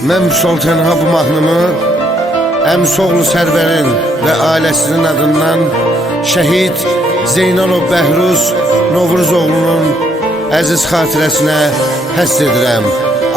Mən Sultan Hab mahnımı Əmsoğlu Sərvərin və ailəsinin adından şəhid Zeynalov Bəhruz Novruzoğlunun əziz xatirəsinə həsr edirəm.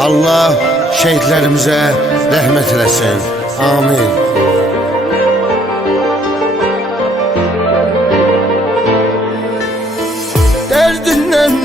Allah şəhidlərimizə rəhmət eləsin. Amin. Derdinden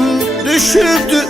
düşürdü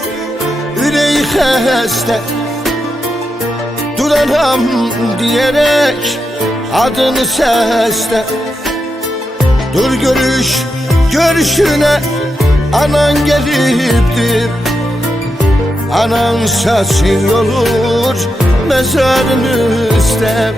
yüreği heste Duranam diyerek adını sesle Dur görüş görüşüne anan gelipti. Anan saçın yolur mezarın üstte.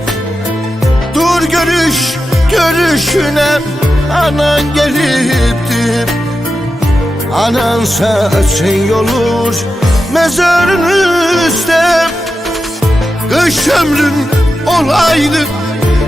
Dur görüş görüşüne anan gelipti. Anan saçın yolur mezarın üstte Kış ömrüm olaydı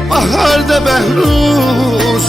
baharda behruz.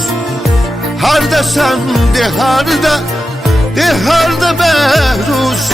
Harda sen de harda de harda behruz.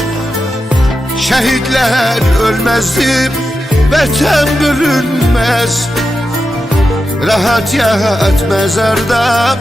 Şehitler ölmezdi vatan bölünmez Rahat yat mezarda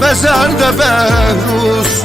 mezarda behruz.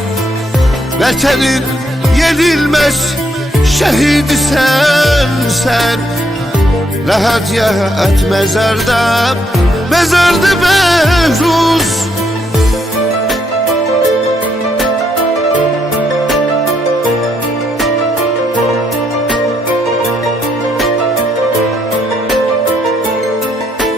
Vatanın yenilmez şehidi sen sen Rahat yat mezarda. Mezarda Behruz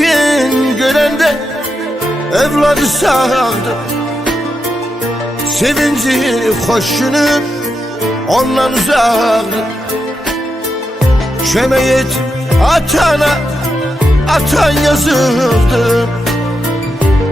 Bilindin görende evladı sağdı Sevinci hoşunu ondan uzaktı Şömeyet atana atan yazıldı.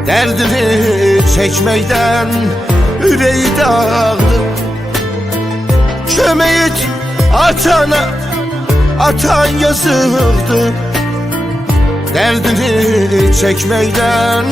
Derdini çekmekten yüreği dağıldı Çömeyet atana atan yazıldı Derdini çekmekten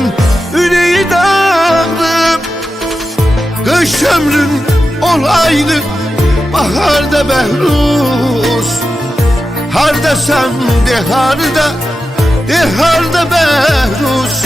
yüreği dağıldı Kış ömrüm olaydı baharda behruz. Harda sen de harda de harda behruz.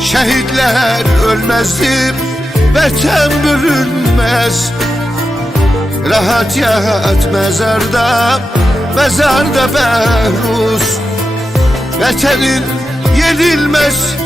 Şehitler ölmezdi vatan bölünmez Rahat yat mezarda mezarda behruz Vatanın yenilmez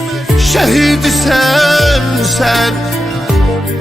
şehidi sen sen.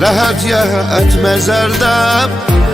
Rahat yat mezarda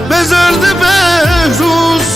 mezarda Behruz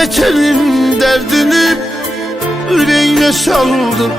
Vatanın derdini yüreğine saldın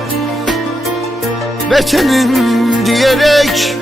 Vatanım diyerek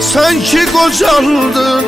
sanki kocaldın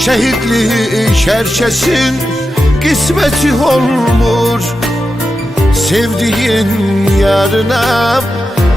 Şehitlik herkesin kısmeti olmuş. Sevdiğin yarına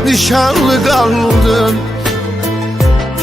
nişanlı kaldın.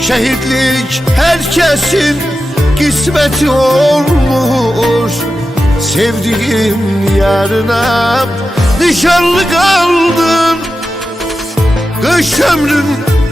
Şehitlik herkesin kısmeti olmuş Sevdiğim yarına nişanlı kaldın Kış ömrüm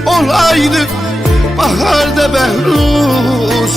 olaydı baharda behruz.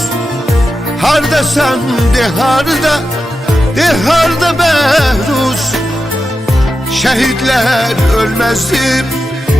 Harda sen de harda de harda behruz. Şehitler ölmezdi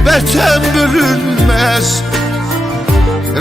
vatan bölünmez.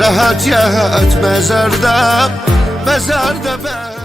Rahat yat mezarda Mezarda ben